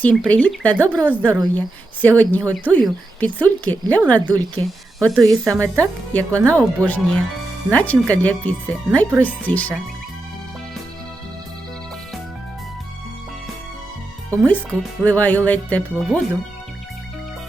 Всім привіт та доброго здоров'я! Сьогодні готую підсульки для владульки. Готую саме так, як вона обожнює. Начинка для піци найпростіша. У миску вливаю ледь теплу воду,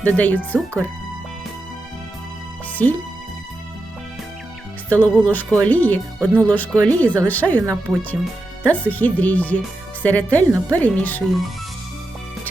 додаю цукор, сіль, столову ложку олії, одну ложку олії залишаю на потім та сухі дріжджі. Все ретельно перемішую.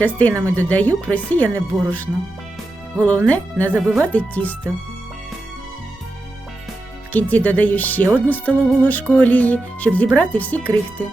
Частинами додаю просіяне борошно. Головне не забивати тісто. В кінці додаю ще одну столову ложку олії, щоб зібрати всі крихти.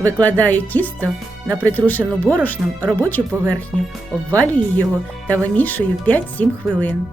Викладаю тісто на притрушену борошном робочу поверхню, обвалюю його та вимішую 5-7 хвилин.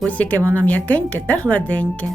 Ось яке воно м'якеньке та гладеньке.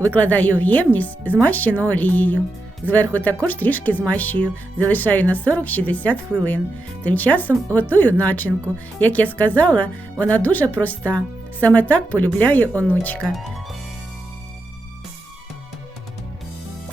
Викладаю в ємність, змащену олією. Зверху також трішки змащую, залишаю на 40-60 хвилин. Тим часом готую начинку. Як я сказала, вона дуже проста. Саме так полюбляє онучка.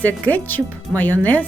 Це кетчуп, майонез,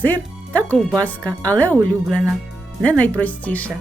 сир та ковбаска, але улюблена, не найпростіша.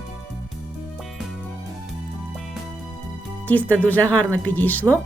Тісто дуже гарно підійшло.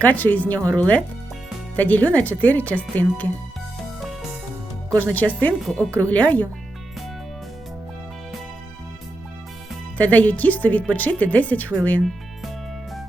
Скачую з нього рулет та ділю на 4 частинки. Кожну частинку округляю та даю тісто відпочити 10 хвилин.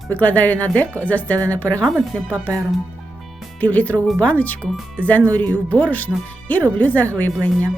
Викладаю на деко, застелене пергаментним папером. Півлітрову баночку занурюю в борошно і роблю заглиблення.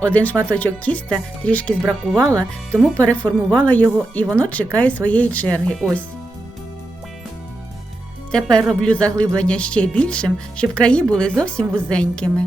Один шматочок тіста трішки збракувала, тому переформувала його і воно чекає своєї черги. Ось. Тепер роблю заглиблення ще більшим, щоб краї були зовсім вузенькими.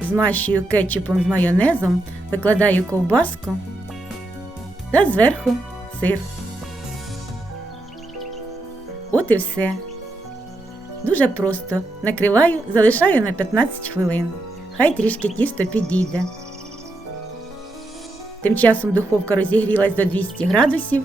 Змащую кетчупом з майонезом, викладаю ковбаску та зверху сир. От і все. Дуже просто. Накриваю, залишаю на 15 хвилин. Хай трішки тісто підійде. Тим часом духовка розігрілась до 200 градусів.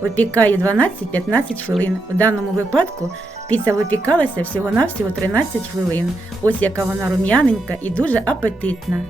Випікаю 12-15 хвилин. В даному випадку піца випікалася всього-навсього 13 хвилин. Ось яка вона рум'яненька і дуже апетитна.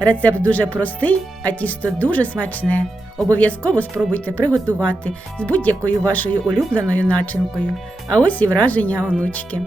Рецепт дуже простий, а тісто дуже смачне. Обов'язково спробуйте приготувати з будь-якою вашою улюбленою начинкою. А ось і враження онучки.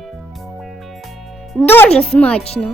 Дуже смачно.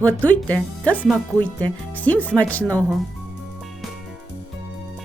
Готуйте та смакуйте. Всім смачного!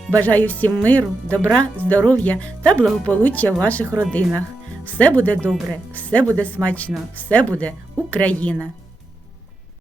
Бажаю всім миру, добра, здоров'я та благополуччя в ваших родинах. Все буде добре, все буде смачно, все буде Україна!